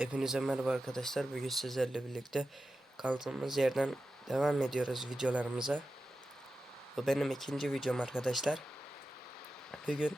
Hepinize merhaba arkadaşlar. Bugün sizlerle birlikte kaldığımız yerden devam ediyoruz videolarımıza. Bu benim ikinci videom arkadaşlar. Bugün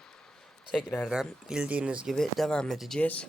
tekrardan bildiğiniz gibi devam edeceğiz.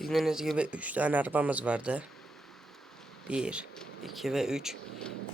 Bildiğiniz gibi 3 tane arabamız vardı. 1, 2 ve 3.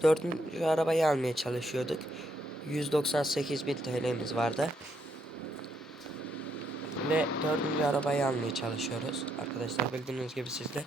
Dördüncü arabayı almaya çalışıyorduk. 198 bin TL'miz vardı. Ve dördüncü arabayı almaya çalışıyoruz. Arkadaşlar bildiğiniz gibi sizde.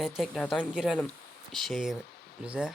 Ve tekrardan girelim şeyimize.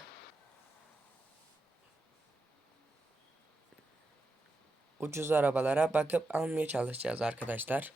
Ucuz arabalara bakıp almaya çalışacağız arkadaşlar.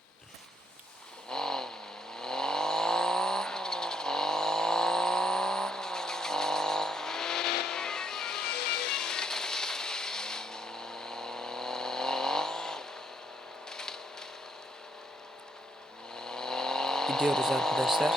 Gidiyoruz arkadaşlar.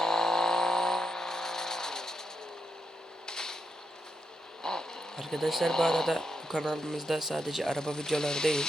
Arkadaşlar bu arada bu kanalımızda sadece araba videoları değil,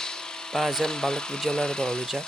bazen balık videoları da olacak.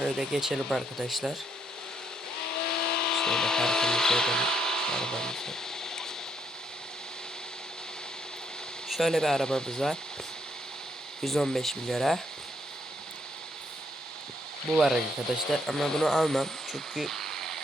Böyle geçelim arkadaşlar. Şöyle parkımızı edelim arabamızı. Şöyle bir arabamız var. 115 milyara. Bu var arkadaşlar ama bunu almam çünkü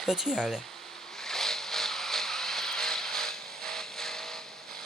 kötü yani.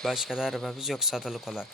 Başka da arabamız yok satılık olan.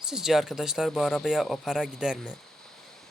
Sizce arkadaşlar bu arabaya o para gider mi?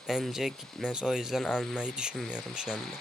Bence gitmez o yüzden almayı düşünmüyorum şu anda.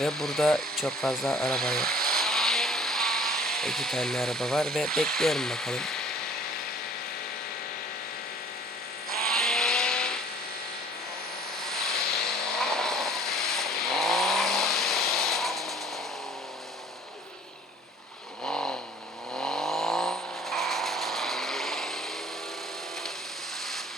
Ve burada çok fazla araba yok. İki tane araba var ve bekliyorum bakalım.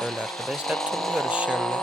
Şöyle arkadaşlar turluyoruz şu anda.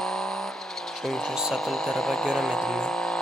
Çünkü satılık araba göremedim ben.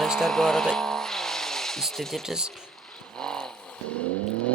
Arkadaşlar bu arada istediğiniz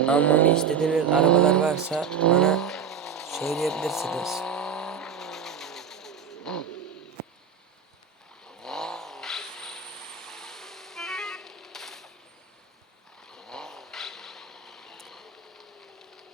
almamı istediğiniz arabalar varsa bana söyleyebilirsiniz.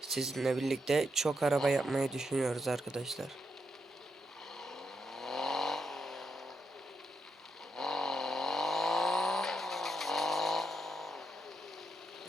Sizinle birlikte çok araba yapmayı düşünüyoruz arkadaşlar.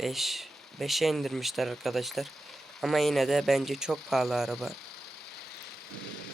Beş, beşe indirmişler arkadaşlar. Ama yine de bence çok pahalı araba.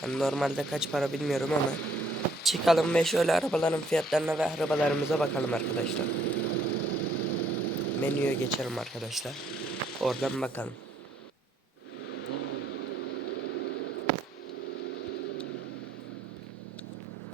Yani normalde kaç para bilmiyorum ama çıkalım ve şöyle arabaların fiyatlarına ve arabalarımıza bakalım arkadaşlar. Menüye geçelim arkadaşlar. Oradan bakalım.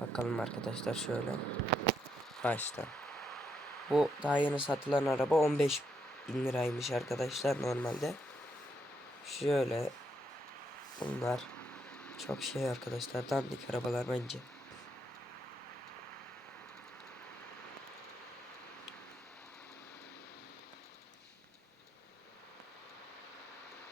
Bakalım arkadaşlar şöyle. Başta. Bu daha yeni satılan araba 15 bin liraymış arkadaşlar normalde. Şöyle. Bunlar çok şey arkadaşlar. Dandik arabalar bence.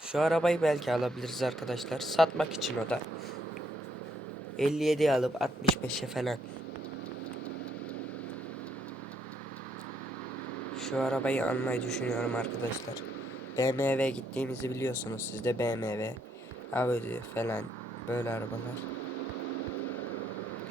Şu arabayı belki alabiliriz arkadaşlar. Satmak için o da. 57 alıp 65'e falan. Şu arabayı almayı düşünüyorum arkadaşlar. BMW gittiğimizi biliyorsunuz. Sizde BMW, Audi falan böyle arabalar.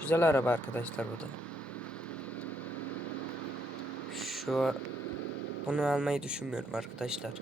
Güzel araba arkadaşlar bu da. Şu bunu almayı düşünmüyorum arkadaşlar.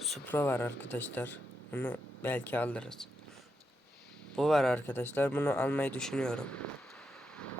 Supra var arkadaşlar. Bunu belki alırız. Bu var arkadaşlar. Bunu almayı düşünüyorum.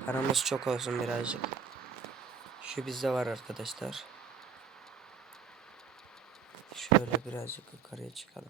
Paramız çok olsun birazcık. Şu bizde var arkadaşlar. Şöyle birazcık yukarıya çıkalım.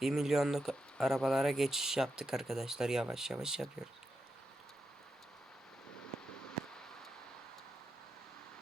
1 milyonluk arabalara geçiş yaptık arkadaşlar. Yavaş yavaş yapıyoruz.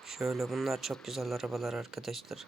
Şöyle bunlar çok güzel arabalar arkadaşlar.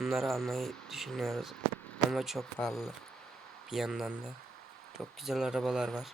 Bunları almayı düşünüyoruz. Ama çok pahalı. Bir yandan da. Çok güzel arabalar var.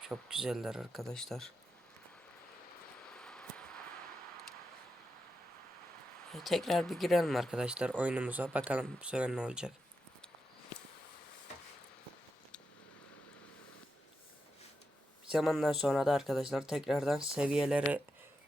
Çok güzeller arkadaşlar. E, tekrar bir girelim arkadaşlar oyunumuza. Bakalım bu sefer ne olacak. Bir zamandan sonra da arkadaşlar tekrardan seviyeleri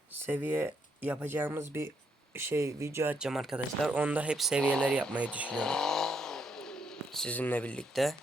seviye yapacağımız bir şey video açacağım arkadaşlar. Onda hep seviyeleri yapmayı düşünüyorum. Sizinle birlikte.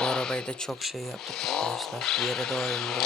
Bu arabayı da çok şey yaptık arkadaşlar. Bir yere de oynadık.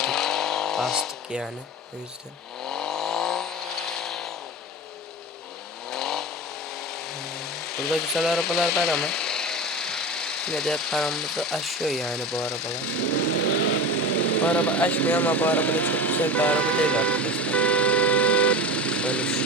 Bastık yani. O yüzden. Burada güzel arabalar var ama yine de paramızı aşıyor yani bu arabalar. Bu araba aşmıyor ama bu araba da çok güzel bir araba değil arkadaşlar. Böyle şu.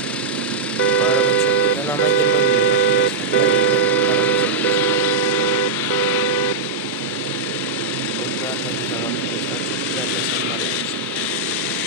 Bu araba çok güzel ama 20 milyon arkadaşlar.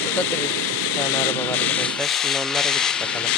Burada da bir tane araba var arkadaşlar. Şimdi onlara gidip bakalım.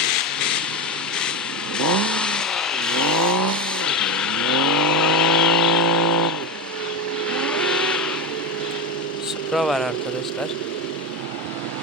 Supra var arkadaşlar.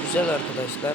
Güzel arkadaşlar.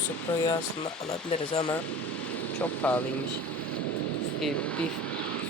Supra'yı aslında alabiliriz ama çok pahalıymış. Bir, bir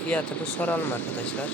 fiyatını soralım arkadaşlar.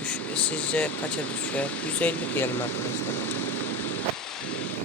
Düş, sizce kaça düşer? 150 diyelim arkadaşlar.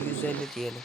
150 diyelim.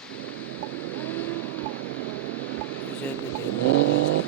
150 diyelim arkadaşlar.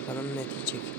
Bakalım ne diyecek.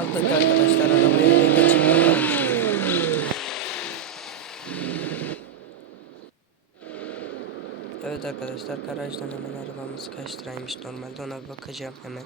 Aldık arkadaşlar arabaya geçip. Evet arkadaşlar garajdan hemen arabamız kaç liraymış normalde ona bakacağım hemen.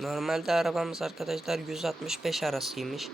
Normalde arabamız arkadaşlar 165 arasıymış.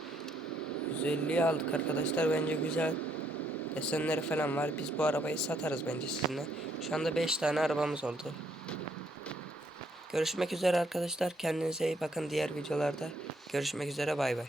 150'ye aldık arkadaşlar bence güzel. Desenleri falan var. Biz bu arabayı satarız bence sizinle. Şu anda 5 tane arabamız oldu. Görüşmek üzere arkadaşlar. Kendinize iyi bakın diğer videolarda. Görüşmek üzere bay bay.